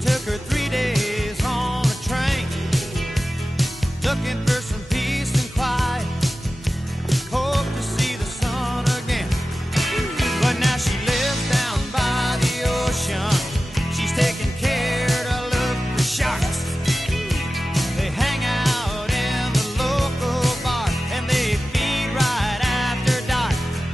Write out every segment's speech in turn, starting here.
Took her through.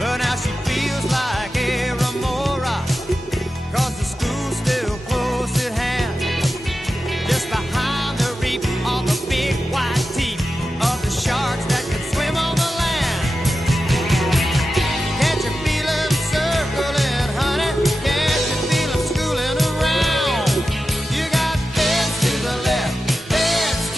But now she